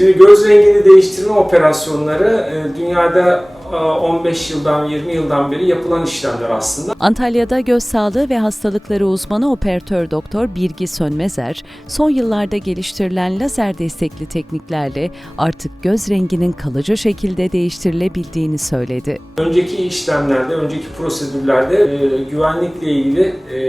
Şimdi göz rengini değiştirme operasyonları e, dünyada e, 15 yıldan 20 yıldan beri yapılan işlemler aslında. Antalya'da göz sağlığı ve hastalıkları uzmanı operatör doktor Birgi Sönmezer, son yıllarda geliştirilen lazer destekli tekniklerle artık göz renginin kalıcı şekilde değiştirilebildiğini söyledi. Önceki işlemlerde, önceki prosedürlerde e, güvenlikle ilgili e,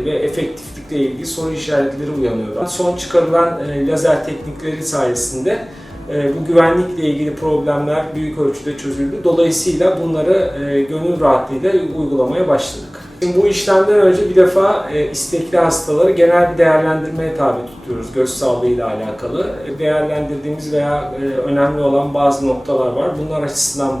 ve efektiflikle ilgili soru işaretleri uyanıyordu. Son çıkarılan e, lazer teknikleri sayesinde e, bu güvenlikle ilgili problemler büyük ölçüde çözüldü. Dolayısıyla bunları e, gönül rahatlığıyla uygulamaya başladık. Şimdi bu işlemden önce bir defa e, istekli hastaları genel bir değerlendirmeye tabi tutuyoruz göz sağlığıyla alakalı. E, Değerlendirdiğimiz veya önemli olan bazı noktalar var. Bunlar açısından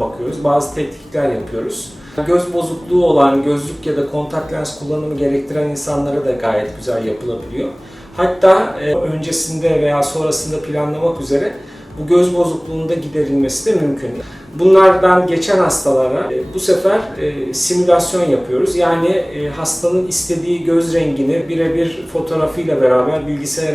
bakıyoruz. Bazı tetkikler yapıyoruz. Göz bozukluğu olan gözlük ya da kontak lens kullanımı gerektiren insanlara da gayet güzel yapılabiliyor. Hatta öncesinde veya sonrasında planlamak üzere bu göz bozukluğunun da giderilmesi de mümkün. Bunlardan geçen hastalara e, bu sefer e, simülasyon yapıyoruz. Yani e, hastanın istediği göz rengini birebir fotoğrafıyla beraber bilgisayar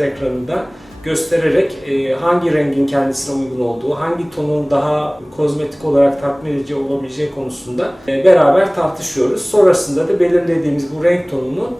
ekranında göstererek hangi rengin kendisine uygun olduğu, hangi tonun daha kozmetik olarak tatmin edici olabileceği konusunda beraber tartışıyoruz. Sonrasında da belirlediğimiz bu renk tonunu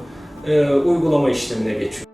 uygulama işlemine geçiyoruz.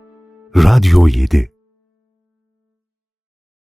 Radyo 7